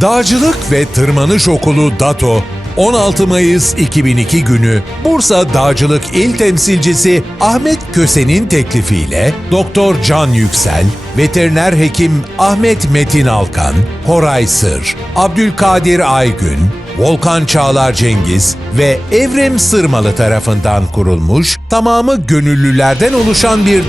Dağcılık ve Tırmanış Okulu DATO 16 Mayıs 2002 günü Bursa Dağcılık İl Temsilcisi Ahmet Köse'nin teklifiyle Doktor Can Yüksel, veteriner hekim Ahmet Metin Alkan, Koray Sır, Abdülkadir Aygün, Volkan Çağlar Cengiz ve Evrim Sırmalı tarafından kurulmuş, tamamı gönüllülerden oluşan bir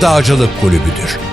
dağcılık kulübüdür.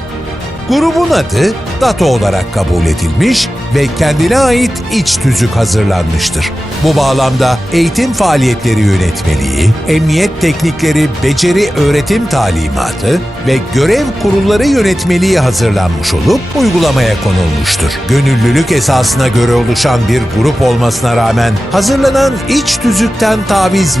Grubun adı DATO olarak kabul edilmiş ve kendine ait iç tüzük hazırlanmıştır. Bu bağlamda eğitim faaliyetleri yönetmeliği, emniyet teknikleri beceri öğretim talimatı ve görev kurulları yönetmeliği hazırlanmış olup uygulamaya konulmuştur. Gönüllülük esasına göre oluşan bir grup olmasına rağmen hazırlanan iç tüzükten taviz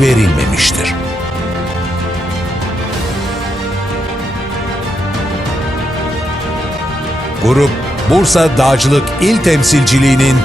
verilmemiştir. Grup, Bursa Dağcılık İl Temsilciliği'nin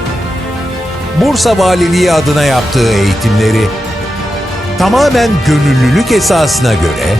Bursa Valiliği adına yaptığı eğitimleri tamamen gönüllülük esasına göre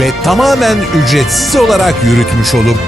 ve tamamen ücretsiz olarak yürütmüş olup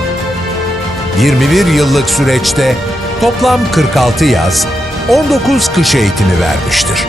21 yıllık süreçte toplam 46 yaz, 19 kış eğitimi vermiştir.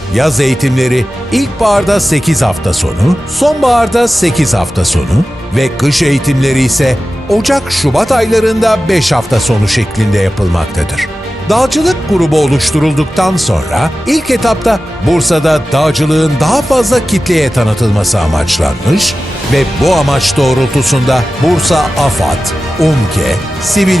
Yaz eğitimleri ilkbaharda 8 hafta sonu, sonbaharda 8 hafta sonu ve kış eğitimleri ise Ocak-Şubat aylarında 5 hafta sonu şeklinde yapılmaktadır. Dağcılık grubu oluşturulduktan sonra ilk etapta Bursa'da dağcılığın daha fazla kitleye tanıtılması amaçlanmış ve bu amaç doğrultusunda Bursa AFAD, UMKE, Sivil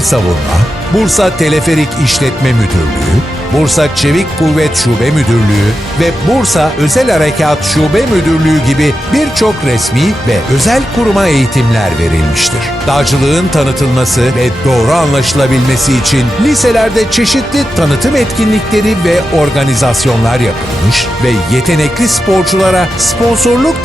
Savunma, Bursa Teleferik İşletme Müdürlüğü, Bursa Çevik Kuvvet Şube Müdürlüğü ve Bursa Özel Harekat Şube Müdürlüğü gibi birçok resmi ve özel kuruma eğitimler verilmiştir. Dağcılığın tanıtılması ve doğru anlaşılabilmesi için liselerde çeşitli tanıtım etkinlikleri ve organizasyonlar yapılmış ve yetenekli sporculara sponsorluk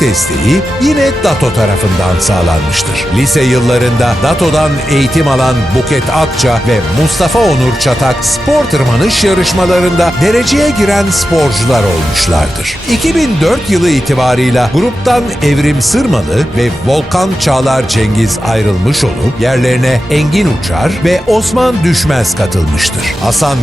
desteği yine DATO tarafından sağlanmıştır. Lise yıllarında DATO'dan eğitim alan Buket Akça ve Mustafa Onur Çatak spor tırmanış yarışmalarında dereceye giren sporcular olmuşlardır. 2004 yılı itibarıyla gruptan Evrim Sırmalı ve Volkan Çağlar Cengiz ayrılmış olup yerlerine Engin Uçar ve Osman Düşmez katılmıştır. Hasan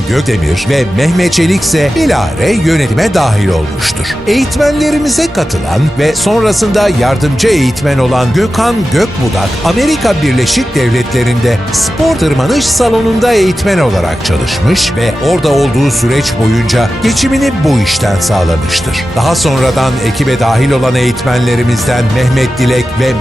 Gökdemir ve Mehmet Çelik ise bilahare yönetime dahil olmuştur. Eğitmenlerimize katılan ve sonrasında yardımcı eğitmen olan Gökhan Gökbudak, Amerika Birleşik Devletleri'nde spor tırmanış salonunda eğitmen olarak çalışmış ve orada olduğu süreç boyunca geçimini bu işten sağlamıştır. Daha sonradan ekibe dahil olan eğitmenlerimizden Mehmet Dilek ve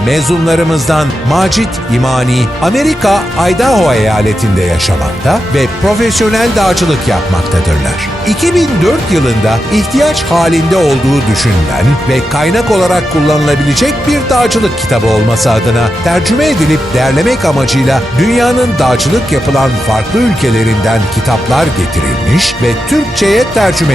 mezunlarımızdan Macit İmani, Amerika Idaho eyaletinde yaşamakta ve profesyonel dağcılık yapmaktadırlar. 2004 yılında ihtiyaç halinde olduğu düşünülen ve kaynak olarak kullanılabilecek bir dağcılık kitabı olması adına tercüme edilip derlemek amacıyla dünyanın dağcılık yapılan farklı ülkelerinden kitaplar getirilmiş ve Türkçe'ye tercüme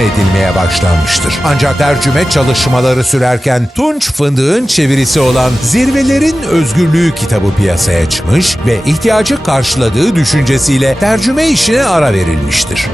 edilmeye başlanmıştır. Ancak tercüme çalışmaları sürerken Tunç Fındık'ın çevirisi olan Zirvelerin Özgürlüğü kitabı piyasaya çıkmış ve ihtiyacı karşıladığı düşüncesiyle tercüme işine ara verilmiştir.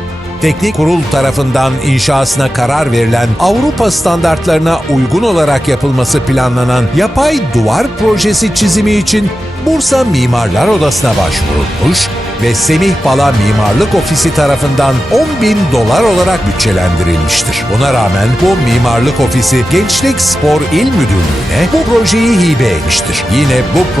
Teknik Kurul tarafından inşasına karar verilen Avrupa standartlarına uygun olarak yapılması planlanan yapay duvar projesi çizimi için Bursa Mimarlar Odası'na başvurulmuş ve Semih Bala Mimarlık Ofisi tarafından 10 bin dolar olarak bütçelendirilmiştir. Buna rağmen bu mimarlık ofisi Gençlik Spor İl Müdürlüğü'ne bu projeyi hibe etmiştir. Yine bu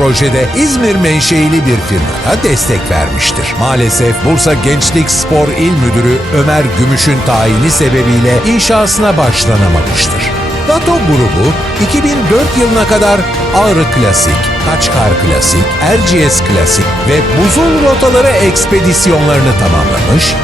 projede İzmir menşeili bir firmaya destek vermiştir. Maalesef Bursa Gençlik Spor İl Müdürü Ömer Gümüş'ün tayini sebebiyle inşasına başlanamamıştır. Dato grubu 2004 yılına kadar Ağrı Klasik, Kaçkar Klasik, Erciyes Klasik ve Buzul Rotaları ekspedisyonlarını tamamlamış,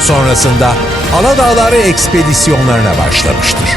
sonrasında Aladağları ekspedisyonlarına başlamıştır.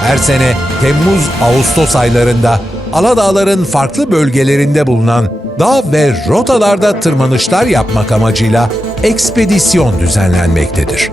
Her sene Temmuz-Ağustos aylarında Aladağların farklı bölgelerinde bulunan dağ ve rotalarda tırmanışlar yapmak amacıyla ekspedisyon düzenlenmektedir.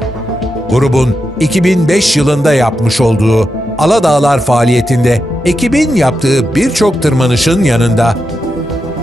Grubun 2005 yılında yapmış olduğu Aladağlar faaliyetinde ekibin yaptığı birçok tırmanışın yanında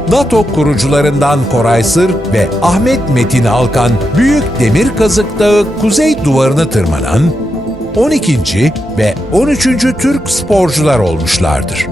NATO kurucularından Koray Sır ve Ahmet Metin Alkan Büyük Demir Kazık Dağı kuzey duvarını tırmanan 12. ve 13. Türk sporcular olmuşlardır.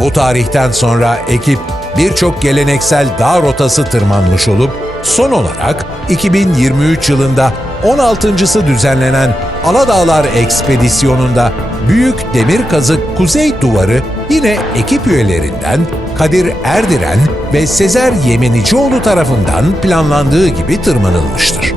Bu tarihten sonra ekip birçok geleneksel dağ rotası tırmanmış olup son olarak 2023 yılında 16.sı düzenlenen Aladağlar Ekspedisyonu'nda Büyük Demir Kazık Kuzey Duvarı yine ekip üyelerinden Kadir Erdiren ve Sezer Yemenicioğlu tarafından planlandığı gibi tırmanılmıştır.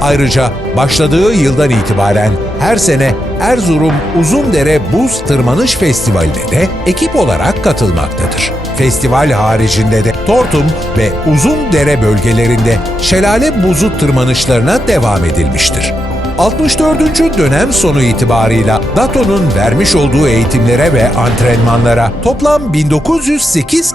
Ayrıca başladığı yıldan itibaren her sene Erzurum Uzundere Buz Tırmanış Festivali'ne de ekip olarak katılmaktadır. Festival haricinde de Tortum ve Uzundere bölgelerinde şelale buzu tırmanışlarına devam edilmiştir. 64. dönem sonu itibarıyla DATO'nun vermiş olduğu eğitimlere ve antrenmanlara toplam 1908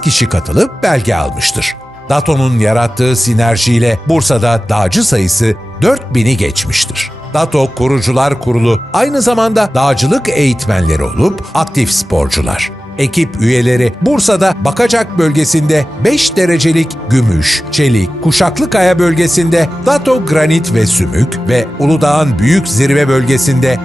kişi katılıp belge almıştır. DATO'nun yarattığı sinerjiyle Bursa'da dağcı sayısı 4000'i geçmiştir. DATO Kurucular Kurulu aynı zamanda dağcılık eğitmenleri olup aktif sporcular. Ekip üyeleri Bursa'da Bakacak bölgesinde 5 derecelik gümüş, çelik, kuşaklıkaya bölgesinde Dato granit ve sümük ve Uludağ'ın büyük zirve bölgesinde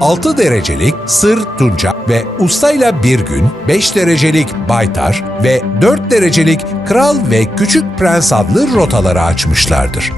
6 derecelik sır tunca ve ustayla bir gün 5 derecelik baytar ve 4 derecelik kral ve küçük prens adlı rotaları açmışlardır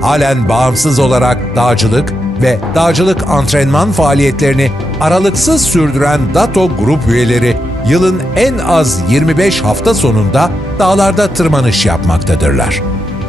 halen bağımsız olarak dağcılık ve dağcılık antrenman faaliyetlerini aralıksız sürdüren DATO grup üyeleri yılın en az 25 hafta sonunda dağlarda tırmanış yapmaktadırlar.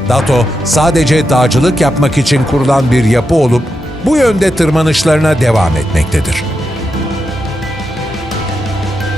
DATO sadece dağcılık yapmak için kurulan bir yapı olup bu yönde tırmanışlarına devam etmektedir.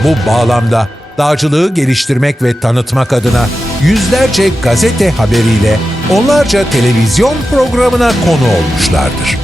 Bu bağlamda dağcılığı geliştirmek ve tanıtmak adına yüzlerce gazete haberiyle onlarca televizyon programına konu olmuşlardır.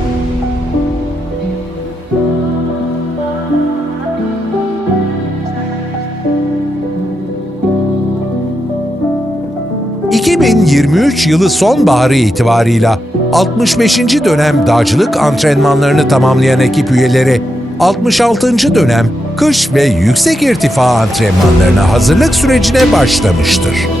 ...2023 yılı sonbaharı itibarıyla 65. dönem dağcılık antrenmanlarını tamamlayan ekip üyeleri 66. dönem kış ve yüksek irtifa antrenmanlarına hazırlık sürecine başlamıştır.